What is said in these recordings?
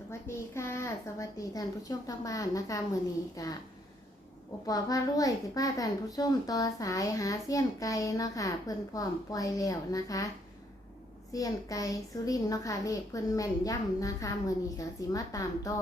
สวัสดีค่ะ สวัสดีท่านผู้ชมทั้งบ้านนะคะมือนี้กะอุปอพารวยสิพาท่านผู้ชมต่อสายหาเสี้ยนไก่เนาะค่ะ เพิ่อนพร้อมปล่อยแล้วนะคะเสี้ยนไก่สุรินเนาะค่ะเลขเพิ่อนแม่นย่ำนะคะมือนี้กะสิมาตามต่อ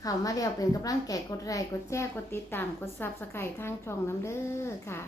เข้ามาแล้วเป็นกำลังแก่กดไลค์กดแชร์กดติดตามกดซับสไครต์ทางช่องน้ำเด้อค่ะ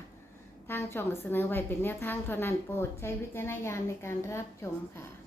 ทางช่องเสนอไว้เป็นแนวทางเท่านั้นโปรดใช้วิจารณญาณในการรับชมค่ะ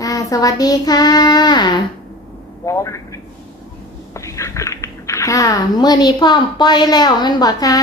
ค่ะสวัสดีค่ะ ผมค่ะเมื่อนี้พร้อมปล่อยแล้วแมันบอกค่ะ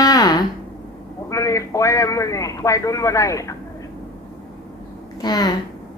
มันนี่ปล่อยแล้วมันนี่ไปดุนบ่ได้ค่ะ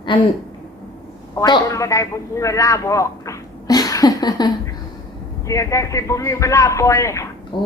อันไปดุนบ่ได้ผมมีเวลาบอกเดี๋ยวแต่สิผมมีเวลาปล่อยโอ้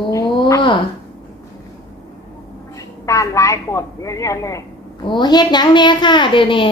การหลายกดเยอะแยะเลย โอ้เฮ็ดหยังแน่ค่ะ เดี๋ยวนี้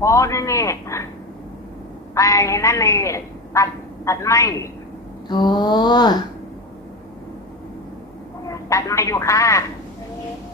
พอนี่นี่ไปนั่นเลยตัดตัดไม้โอ้ตัดไม้อยู่ค่า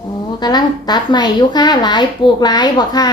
โอ้กำลังตัดใหม่อยู่ค่ะหลายปลูกหลายบอกค่ะ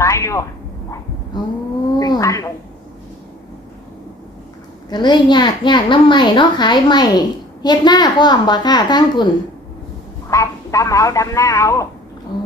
หลายอยู่โอ้เป็นพันเลยก็เลยยากยากน้ำใหม่เนาะขายใหม่เฮ็ดหน้าพร้อมบอกค่ะทั้งทุนดำดำเอาดำหน้าเอา โอ้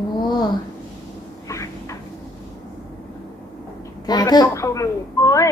ผม ค่ะก็เธอตกสูมือโอ้ย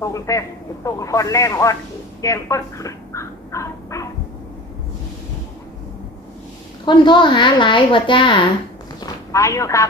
ส่งเสร็จส่งคนแรงอดเจียงปึ๊กคนโทรหาหลายบ่จ้าอายุครับ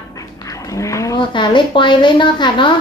โอ้ค่ะ เลยปล่อยเลยเนาะค่ะเนาะ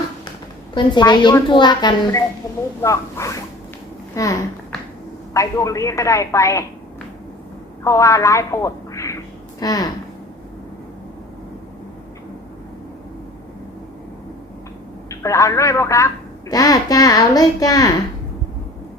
เพิ่นสิได้เห็นทั่วกันไม่ได้สมุดหรอกค่ะ ไปดวงดีก็ได้ไป เพราะว่าร้ายโพดค่ะ เออเอาเลยบ่ครับ จ้าจ้าเอาเลยจ้า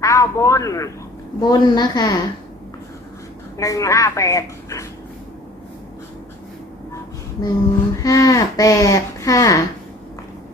เอาบนบนนะคะหนึ่งห้าแปดหนึ่งห้าแปดค่ะ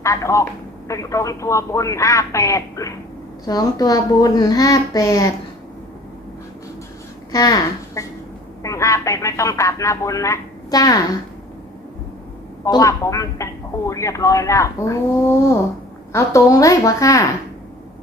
ตัดออกเป็นตรงตัวบนห้าแปดสองตัวบนห้าแปดค่ะหนึ่งห้าแปดไม่ต้องกลับนะบนนะ จ้า เพราะว่าผมจัดคู่เรียบร้อยแล้วโอ้ เอาตรงเลยบ่ค่ะ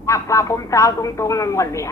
ถ้าว่าผมเจ้าตรงตรงๆเลยหมดเลย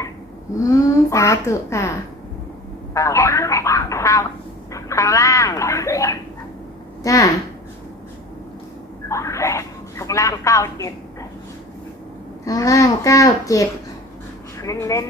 อืมสาธุค่ะครับข้างข้างล่าง จ้าข้างล่างเก้าเจ็ดข้างล่างเก้าเจ็ดเน้นเน้น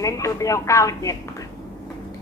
เน้นตัวเดียวเก้าเจ็ด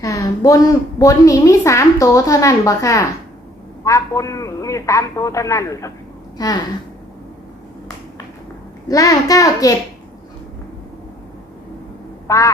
ค่ะ บนบนนี่มีสามโตวเท่านั้นบ่ค่ะ ถ้าบนมีสามตัวเท่านั้นค่ะ ล่างเก้าเจ็ดป้า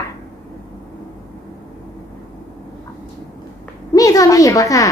มีเท่านี้บ่ค่ะ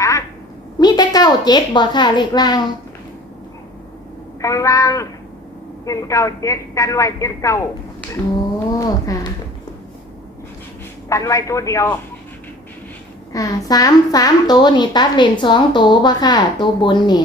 ฮะมีแต่เก้าเจ็ดบ่ค่ะเลขล่างข้างล่างเป็นเก้าเจ็ดกันไว้เจ็ดเก้าโอ้ค่ะ กันไว้ตัวเดียว ค่ะสามสามโตวนี่ตัดเลนสองโตวบ่ค่ะตัวบนนี่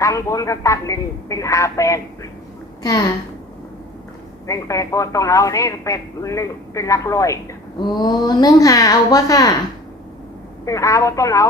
ข้างบนก็ตัดเป็นเป็นหาแปดค่ะเป็นแปดตัวต้องเอาเนี่ยแปดหนึ่งเป็นหลักร้อยโอ้หนึ่งหาเอาบ่ค่ะเป็นหาว่าต้องเอา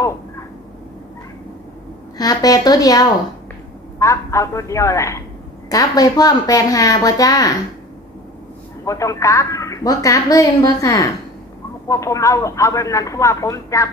หาแปดตัวเดียวครับเอาตัวเดียวแหละกลับไปพร้อมแปดหาบ่จ้าบ่ต้องกลับบ่กลับเลยแม่นบ่ค่ะ เพราะผมเอาเอาแบบนั้นเพราะว่าผมจับ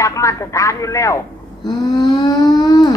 จับมาตรฐานอยู่แล้วอืม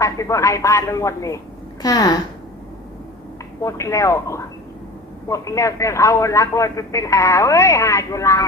ปัจจุบันไอ้บ้านทั้งหมดนี่ค่ะหมดแล้วหมดแล้วแต่เอาหลักร้อยไปเป็นหาเอ้ยหาอยู่ลัง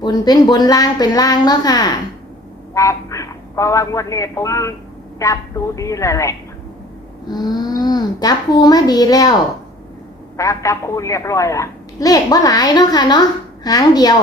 บนเป็นบนล่างเป็นล่างเนาะค่ะ ครับเพราะว่างวดนี้ผมจับดูดีเลยแหละ อืมจับคู่มาดีแล้ว ครับจับคูณเรียบร้อยละเลขบ่หลายเนาะค่ะเนาะหางเดียว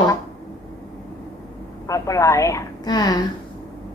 ไม่เป็นไรค่ะ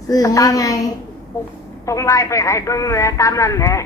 ซื้อง่ายไงตรงไล่ไปให้เบิ้งเลยตามนั้นแหละ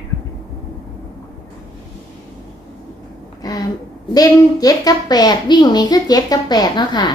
ค่ะเด่นเจ็ดกับแปดวิ่งนี่คือเจ็ดกับแปดเนาะค่ะ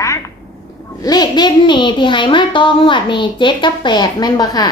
ฮะเลขเด่นนี่ที่ให้มาตองวัดนี่เจ็ดกับแปดแม่นบ่ค่ะ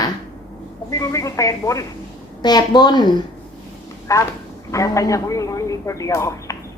วิ่งวิ่งแปดบน แปดบน ครับแต่ไปยังวิ่งวิ่งตัวเดียว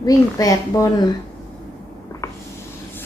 วิ่งแปดบน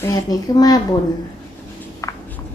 แปดนี่คือมาบน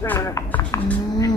เอออืม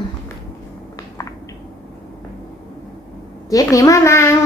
เจ็ดนี่มาลาง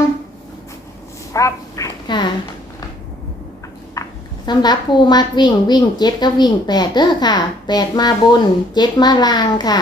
ครับค่ะสำหรับผู้มักวิ่งวิ่งเจ็ดกับวิ่งแปดเด้อค่ะแปดมาบนเจ็ดมาลางค่ะ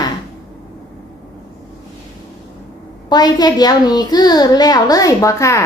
ปล่อยเท่ยเดียวนี่คือแล้วเลยบ่ค่ะ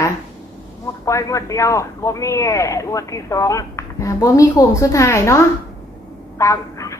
หมดปล่อยหมดเดียวบ่มีงวดที่สองอ่าบ่มีโค้งสุดท้ายเนาะตาม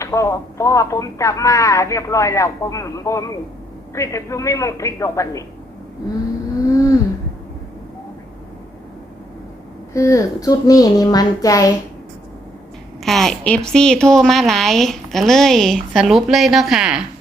เพราะเพราะว่าผมจับมาเรียบร้อยแล้ว ผมผมคือจะดูไม่มองผิดดอกบันนี้อืมคือชุดนี้นี่มันใจ ค่ะ FC โทรมาหลายก็เลย สรุปเลยเนาะค่ะค่ะ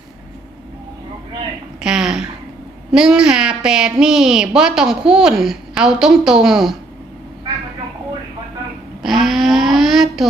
หนึ่งหาแปดนี่บ่ต้องคูณเอาตรงตรงแม่มันต้องคูณมันต้องๆป้าดโถ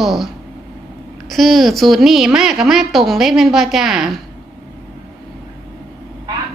คือสูตรนี่มากกับมาตรงเลยเป็นบ่จ้าครับ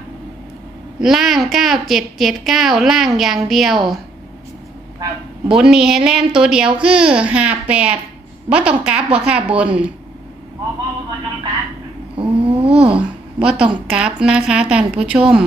ล่างเก้าเจ็ดเจ็ดเก้าล่างอย่างเดียวครับบนนี่ให้แล่นตัวเดียวคือหาแปดบ่ต้องกลับบ่ค่ะบนเพราะว่ามันจำกัดโอ้บ่ต้องกลับนะคะท่านผู้ชม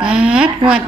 ปาดงวด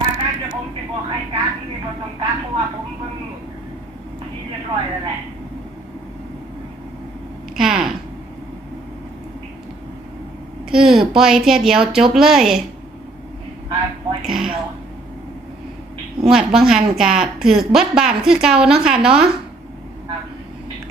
ถ้าถ้าจะผมจะบอกใครการที่นี่มันจำกัดเพราะว่าผมเพิ่งที่เรียบร้อยแล้วแหละค่ะ คือปล่อยเที่ยเดียวจบเลย ครับปล่อยทีเดียวงวดบางหันกะถือเบิดบานคือเก่าเนาะค่ะเนาะ ครับ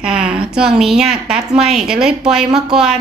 ค่ะ ช่วงนี้ยากตัดไม่ก็เลยปล่อยมาก่อน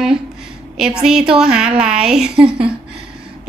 FC โทรหาหลาย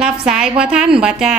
รับสายบ่ท่านบ่จ้า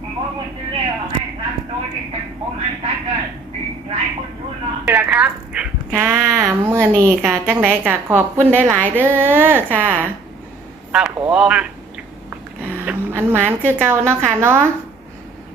ผมบอกว่าจะเรียกให้ทำโดยที่ผมให้ตัดก็หลายคนรู้เนาะนี่แหละครับ ค่ะเมื่อนี้กะจังไดกะขอบคุณได้หลายๆเด้อค่ะ ครับผมค่ะอันหมานคือเก่าเนาะค่ะเนาะ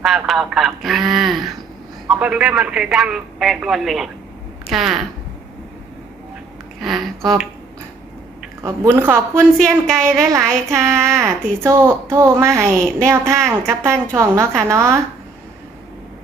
ครับครับครับค่ะเอาเบิ่งได้มันเคยดังแปดวันนี่ค่ะ ค่ะขอบ ขอบบุญขอบคุณเซียนไก่หลาย ๆ ค่ะที่โทรโทรมาให้แนวทางกับทางช่องเนาะค่ะเนาะ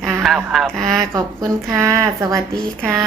ค่ะครับครับ ค่ะขอบคุณค่ะ สวัสดีค่ะ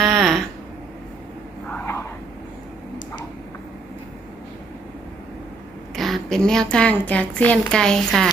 ค่ะเป็นแนวทางจากเซียนไก่ค่ะ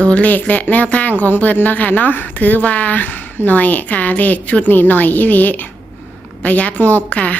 ตัวเลขและแนวทางของเพิ่นเนาะค่ะเนาะถือว่าหน่อยค่ะเลขชุดนี้หน่อยอีหลีประหยัดงบค่ะ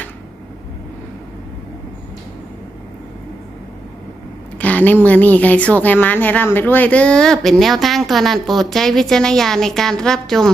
ค่ะ ในมือนี้ไห้โศกให้มันให้ร่ำไปรวยเด้อเป็นแนวทางตัวนั้นโปรดใจวิจารณญาณในการรับชม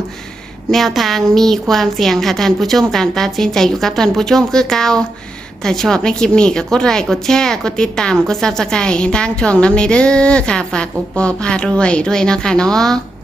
แนวทางมีความเสี่ยงค่ะท่านผู้ชมการตัดสินใจอยู่กับท่านผู้ชมคือเก่าถ้าชอบในคลิปนี้ก็กดไลค์กดแชร์กดติดตามกดซับสไครต์ให้ทางช่องน้ำในเด้อค่ะ ฝากอุปปอพารวยด้วยนะคะเนาะ